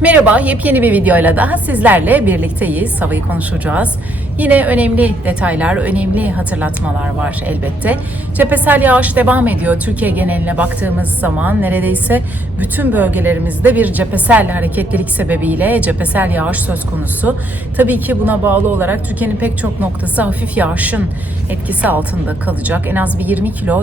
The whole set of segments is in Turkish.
Merhaba, yepyeni bir videoyla daha sizlerle birlikteyiz. Havayı konuşacağız. Yine önemli detaylar, önemli hatırlatmalar var elbette. Cephesel yağış devam ediyor. Türkiye geneline baktığımız zaman neredeyse bütün bölgelerimizde bir cephesel hareketlilik sebebiyle cephesel yağış söz konusu. Tabii ki buna bağlı olarak Türkiye'nin pek çok noktası hafif yağışın etkisi altında kalacak. En az bir 20 kilo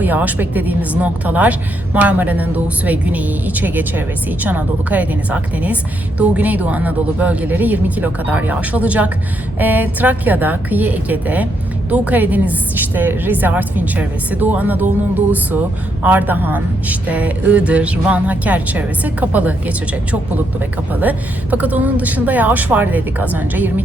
yağış beklediğimiz noktalar Marmara'nın doğusu ve güneyi, İç Ege çevresi, İç Anadolu, Karadeniz, Akdeniz, Doğu Güneydoğu Anadolu bölgeleri 20 kilo kadar yağış alacak. E, Trakya'da, kıyı Ege'de, Doğu Karadeniz işte Rize, Artvin çevresi, Doğu Anadolu'nun doğusu, Ardahan, işte Iğdır, Van, Hakkari çevresi kapalı geçecek. Çok bulutlu ve kapalı. Fakat onun dışında yağış var dedik az önce. 20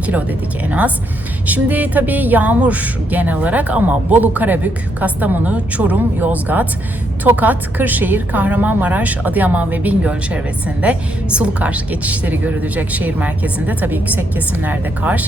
kilo dedik en az. Şimdi tabii yağmur genel olarak ama Bolu, Karabük, Kastamonu, Çorum, Yozgat, Tokat, Kırşehir, Kahramanmaraş, Adıyaman ve Bingöl çevresinde sulu kar geçişleri görülecek şehir merkezinde. Tabii yüksek kesimlerde kar.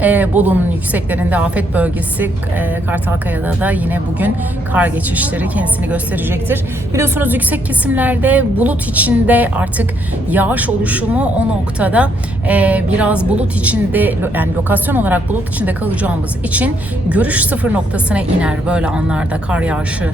E, Bolu'nun yükseklerinde afet bölgesi e, Kartalkaya'da da yine bugün kar geçişleri kendisini gösterecektir. Biliyorsunuz yüksek kesimlerde bulut içinde artık yağış oluşumu o noktada e, biraz bulut içinde yani lokasyon olarak bulut içinde kalacağımız için görüş sıfır noktasına iner böyle anlarda kar yağışı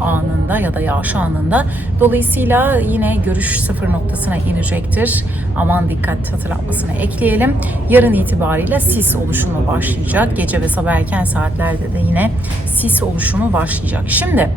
anında ya da yağış anında. Dolayısıyla yine görüş sıfır noktasına inecektir. Aman dikkat hatırlatmasını ekleyelim. Yarın itibariyle sis oluşumu başlayacak. Gece ve sabah erken saatlerde de yine sis oluşumu başlayacak. Şimdi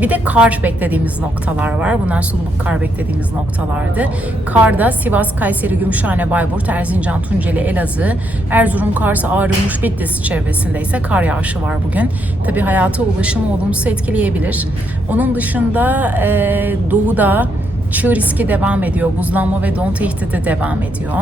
bir de kar beklediğimiz noktalar var. Bunlar sululuk kar beklediğimiz noktalardı. Karda Sivas, Kayseri, Gümüşhane, Bayburt, Erzincan, Tunceli, Elazığ, Erzurum, Kars, Ağrı, Muş, Bitlis çevresinde ise kar yağışı var bugün. Tabi hayata ulaşımı olumsuz etkileyebilir. Onun dışında e, doğuda çığ riski devam ediyor. Buzlanma ve don tehdidi devam ediyor.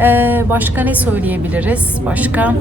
E, başka ne söyleyebiliriz? Başka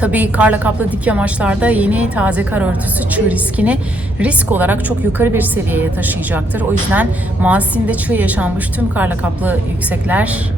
Tabii karla kaplı dik yamaçlarda yeni taze kar örtüsü çığ riskini risk olarak çok yukarı bir seviyeye taşıyacaktır. O yüzden Masin'de çığ yaşanmış tüm karla kaplı yüksekler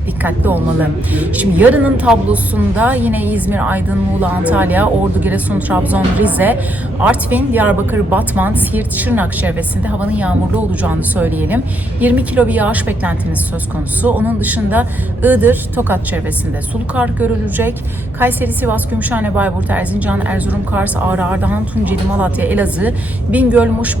dikkatli olmalı. Şimdi yarının tablosunda yine İzmir, Aydın, Muğla, Antalya, Ordu, Giresun, Trabzon, Rize, Artvin, Diyarbakır, Batman, Siirt, Şırnak çevresinde havanın yağmurlu olacağını söyleyelim. 20 kilo bir yağış beklentimiz söz konusu. Onun dışında Iğdır, Tokat çevresinde sulu kar görülecek. Kayseri, Sivas, Gümüşhane, Bayburt, Erzincan, Erzurum, Kars, Ağrı, Ardahan, Tunceli, Malatya, Elazığ, Bingöl, Muş,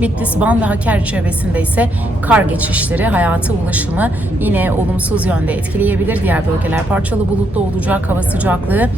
Bitlis, Van ve Hakkari çevresinde ise kar geçişleri, hayatı ulaşımı yine olumsuz yönde etkileyebilir. Diğer bölgeler parçalı bulutlu olacak, hava sıcaklığı.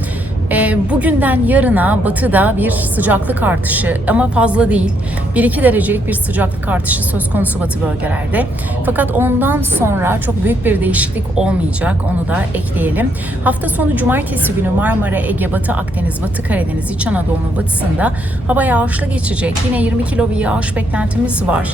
E, bugünden yarına batıda bir sıcaklık artışı ama fazla değil. 1-2 derecelik bir sıcaklık artışı söz konusu batı bölgelerde. Fakat ondan sonra çok büyük bir değişiklik olmayacak. Onu da ekleyelim. Hafta sonu cumartesi günü Marmara, Ege, Batı Akdeniz, Batı Karadeniz, İç Anadolu'nun batısında hava yağışlı geçecek. Yine 20 kilo bir yağış beklentimiz var.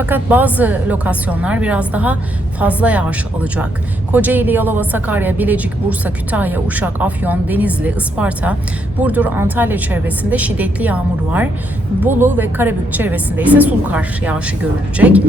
Fakat bazı lokasyonlar biraz daha fazla yağış alacak. Kocaeli, Yalova, Sakarya, Bilecik, Bursa, Kütahya, Uşak, Afyon, Denizli, Isparta, Burdur, Antalya çevresinde şiddetli yağmur var. Bolu ve Karabük çevresinde ise sulu kar yağışı görülecek.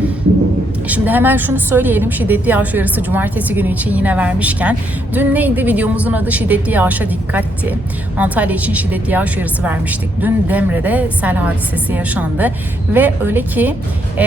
Şimdi hemen şunu söyleyelim. Şiddetli yağış uyarısı cumartesi günü için yine vermişken dün neydi? Videomuzun adı şiddetli yağışa dikkatti. Antalya için şiddetli yağış uyarısı vermiştik. Dün Demre'de sel hadisesi yaşandı ve öyle ki e,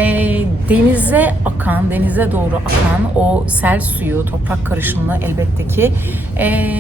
denize akan, denize doğru akan o sel suyu, toprak karışımını elbette ki e,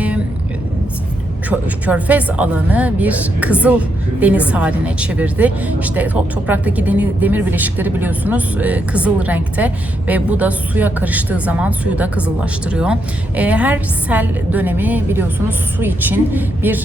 körfez alanı bir kızıl deniz haline çevirdi. İşte topraktaki demir bileşikleri biliyorsunuz kızıl renkte ve bu da suya karıştığı zaman suyu da kızıllaştırıyor. Her sel dönemi biliyorsunuz su için bir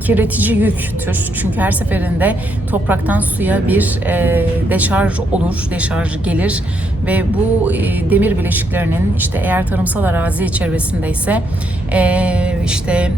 kirletici yüktür. Çünkü her seferinde topraktan suya bir deşarj olur, deşarj gelir ve bu demir bileşiklerinin işte eğer tarımsal arazi çevresinde ise işte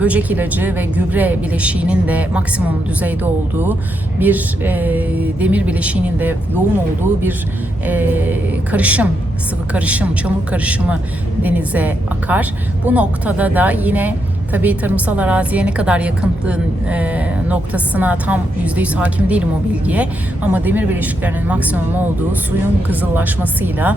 böcek ilacı ve gübre bileşiğinin de maksimum düzeyde olduğu bir e, demir bileşiğinin de yoğun olduğu bir e, karışım, sıvı karışım, çamur karışımı denize akar. Bu noktada da yine Tabii tarımsal araziye ne kadar yakınlığın e, noktasına tam %100 hakim değilim o bilgiye. Ama demir bileşiklerinin maksimum olduğu suyun kızıllaşmasıyla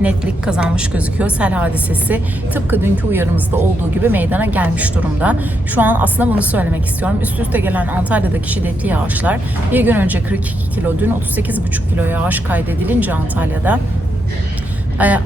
netlik kazanmış gözüküyor. Sel hadisesi tıpkı dünkü uyarımızda olduğu gibi meydana gelmiş durumda. Şu an aslında bunu söylemek istiyorum. Üst üste gelen Antalya'daki şiddetli yağışlar bir gün önce 42 kilo, dün 38,5 kilo yağış kaydedilince Antalya'da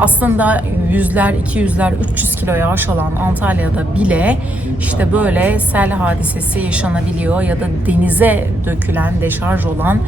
aslında yüzler, 200'ler, 300 kilo yağış alan Antalya'da bile işte böyle sel hadisesi yaşanabiliyor ya da denize dökülen, deşarj olan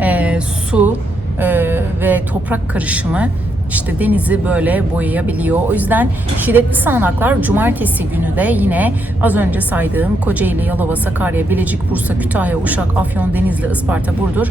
e, su e, ve toprak karışımı işte denizi böyle boyayabiliyor. O yüzden şiddetli sağanaklar cumartesi günü de yine az önce saydığım Kocaeli, Yalova, Sakarya, Bilecik, Bursa, Kütahya, Uşak, Afyon, Denizli, Isparta, Burdur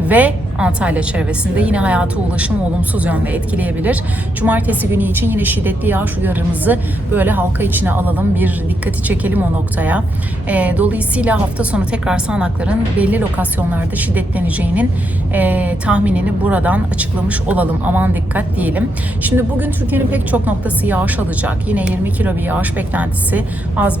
ve Antalya çevresinde yine hayatı ulaşımı olumsuz yönde etkileyebilir. Cumartesi günü için yine şiddetli yağış uyarımızı böyle halka içine alalım. Bir dikkati çekelim o noktaya. E, dolayısıyla hafta sonu tekrar sağanakların belli lokasyonlarda şiddetleneceğinin e, tahminini buradan açıklamış olalım. Aman dikkat diyelim. Şimdi bugün Türkiye'nin pek çok noktası yağış alacak. Yine 20 kilo bir yağış beklentisi az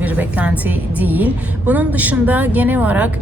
bir beklenti değil. Bunun dışında genel olarak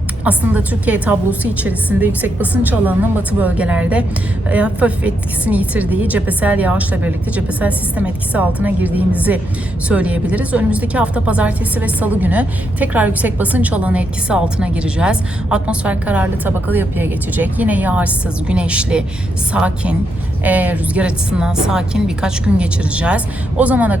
aslında Türkiye tablosu içerisinde yüksek basınç alanının batı bölgelerde e, hafif etkisini yitirdiği cephesel yağışla birlikte cephesel sistem etkisi altına girdiğimizi söyleyebiliriz. Önümüzdeki hafta pazartesi ve salı günü tekrar yüksek basınç alanı etkisi altına gireceğiz. Atmosfer kararlı tabakalı yapıya geçecek. Yine yağışsız, güneşli, sakin, e, rüzgar açısından sakin birkaç gün geçireceğiz. O zamana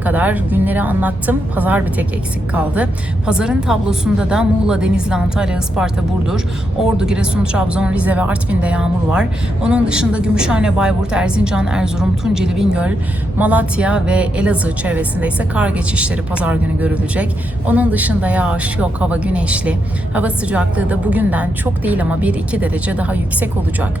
kadar günleri anlattım. Pazar bir tek eksik kaldı. Pazarın tablosunda da Muğla, Denizli, Antalya, Isparta, Burdur, Ordu, Giresun, Trabzon, Rize ve Artvin'de yağmur var. Onun dışında Gümüşhane, Bayburt, Erzincan, Erzurum, Tunceli, Bingöl, Malatya ve Elazığ çevresinde ise kar geçişleri pazar günü görülecek. Onun dışında yağış yok, hava güneşli. Hava sıcaklığı da bugünden çok değil ama 1-2 derece daha yüksek olacak.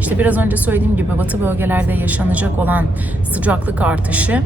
İşte biraz önce söylediğim gibi batı bölgelerde yaşanacak olan sıcaklık artışı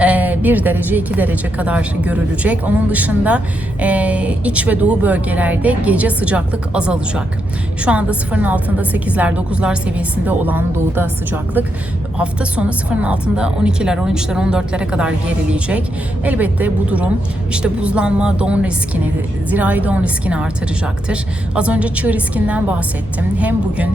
1 derece 2 derece kadar görülecek. Onun dışında e, iç ve doğu bölgelerde gece sıcaklık azalacak. Şu anda sıfırın altında 8'ler 9'lar seviyesinde olan doğuda sıcaklık hafta sonu sıfırın altında 12'ler 13'ler 14'lere kadar gerileyecek. Elbette bu durum işte buzlanma don riskini, zirai don riskini artıracaktır. Az önce çığ riskinden bahsettim. Hem bugün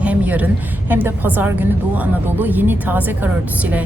hem yarın hem de pazar günü Doğu Anadolu yeni taze kar örtüsüyle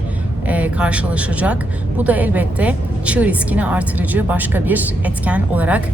e, karşılaşacak. Bu da elbette çığ riskini artırıcı başka bir etken olarak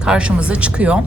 karşımıza çıkıyor.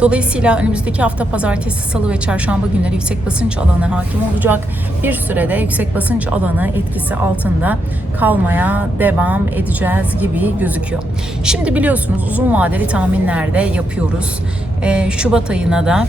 Dolayısıyla önümüzdeki hafta pazartesi, salı ve çarşamba günleri yüksek basınç alanı hakim olacak. Bir sürede yüksek basınç alanı etkisi altında kalmaya devam edeceğiz gibi gözüküyor. Şimdi biliyorsunuz uzun vadeli tahminlerde yapıyoruz. Ee, Şubat ayına da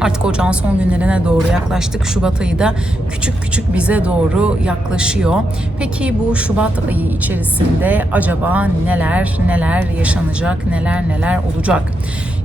Artık ocağın son günlerine doğru yaklaştık. Şubat ayı da küçük küçük bize doğru yaklaşıyor. Peki bu Şubat ayı içerisinde acaba neler neler yaşanacak, neler neler olacak?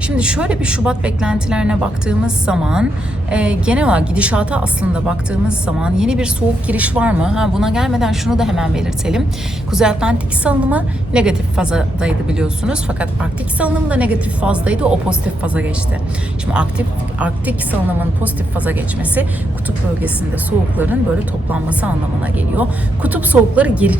Şimdi şöyle bir Şubat beklentilerine baktığımız zaman e, genel gidişata aslında baktığımız zaman yeni bir soğuk giriş var mı? Ha, buna gelmeden şunu da hemen belirtelim. Kuzey Atlantik salınımı negatif fazdaydı biliyorsunuz. Fakat Arktik salınımı da negatif fazdaydı. O pozitif faza geçti. Şimdi aktif Arktik salınımın pozitif faza geçmesi kutup bölgesinde soğukların böyle toplanması anlamına geliyor. Kutup soğukları geri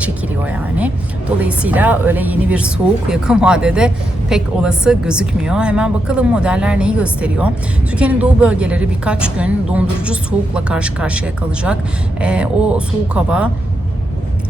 çekiliyor yani. Dolayısıyla öyle yeni bir soğuk yakın vadede pek olası gözükmüyor. Hemen bakalım modeller neyi gösteriyor. Türkiye'nin doğu bölgeleri birkaç gün dondurucu soğukla karşı karşıya kalacak. E, o soğuk hava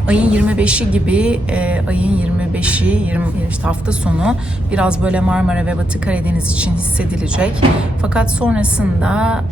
ayın 25'i gibi e, ayın 25'i 20 işte hafta sonu biraz böyle Marmara ve Batı Karadeniz için hissedilecek. Fakat sonrasında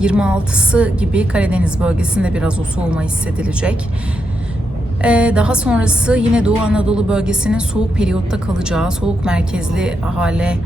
e, 26'sı gibi Karadeniz bölgesinde biraz o soğuma hissedilecek. Ee, daha sonrası yine Doğu Anadolu bölgesinin soğuk periyotta kalacağı, soğuk merkezli hale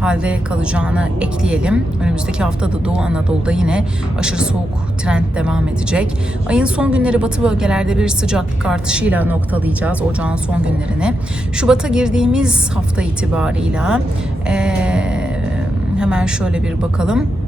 halde kalacağını ekleyelim. Önümüzdeki hafta da Doğu Anadolu'da yine aşırı soğuk trend devam edecek. Ayın son günleri batı bölgelerde bir sıcaklık artışıyla noktalayacağız ocağın son günlerini. Şubat'a girdiğimiz hafta itibarıyla ee, hemen şöyle bir bakalım.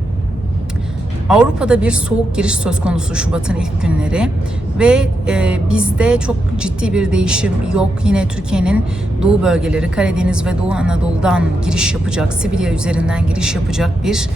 Avrupa'da bir soğuk giriş söz konusu Şubat'ın ilk günleri ve e, bizde çok ciddi bir değişim yok. Yine Türkiye'nin doğu bölgeleri, Karadeniz ve Doğu Anadolu'dan giriş yapacak, Sibirya üzerinden giriş yapacak bir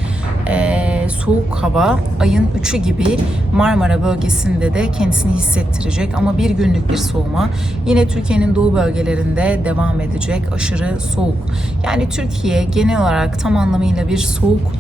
e, soğuk hava ayın 3'ü gibi Marmara bölgesinde de kendisini hissettirecek ama bir günlük bir soğuma yine Türkiye'nin doğu bölgelerinde devam edecek aşırı soğuk. Yani Türkiye genel olarak tam anlamıyla bir soğuk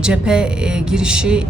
cephe e, girişi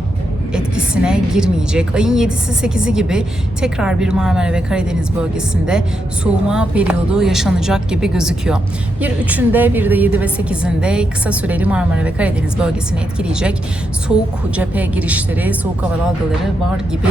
etkisine girmeyecek. Ayın 7'si 8'i gibi tekrar bir Marmara ve Karadeniz bölgesinde soğuma periyodu yaşanacak gibi gözüküyor. Bir 3'ünde bir de 7 ve 8'inde kısa süreli Marmara ve Karadeniz bölgesini etkileyecek soğuk cephe girişleri, soğuk hava dalgaları var gibi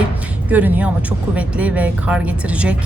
görünüyor ama çok kuvvetli ve kar getirecek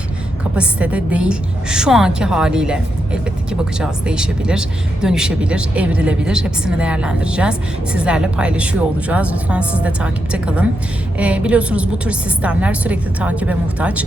kapasitede değil şu anki haliyle. Elbette ki bakacağız değişebilir, dönüşebilir, evrilebilir. Hepsini değerlendireceğiz. Sizlerle paylaşıyor olacağız. Lütfen siz de takipte kalın. Ee, biliyorsunuz bu tür sistemler sürekli takibe muhtaç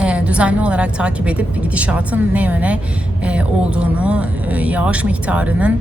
e, düzenli olarak takip edip gidişatın ne yöne e, olduğunu, e, yağış miktarının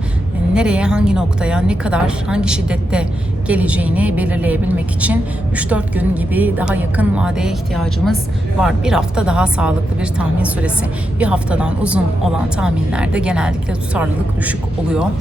nereye, hangi noktaya, ne kadar, hangi şiddette geleceğini belirleyebilmek için 3-4 gün gibi daha yakın vadeye ihtiyacımız var. Bir hafta daha sağlıklı bir tahmin süresi. Bir haftadan uzun olan tahminlerde genellikle tutarlılık düşük oluyor.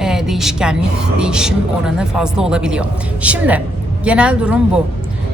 E, değişkenlik, değişim oranı fazla olabiliyor. Şimdi genel durum bu.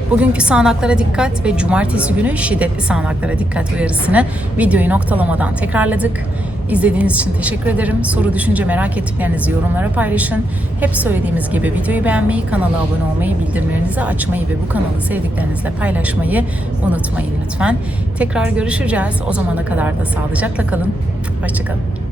Bugünkü sağanaklara dikkat ve cumartesi günü şiddetli sağanaklara dikkat uyarısını videoyu noktalamadan tekrarladık. İzlediğiniz için teşekkür ederim. Soru, düşünce, merak ettiklerinizi yorumlara paylaşın. Hep söylediğimiz gibi videoyu beğenmeyi, kanala abone olmayı, bildirimlerinizi açmayı ve bu kanalı sevdiklerinizle paylaşmayı unutmayın lütfen. Tekrar görüşeceğiz. O zamana kadar da sağlıcakla kalın. Hoşçakalın.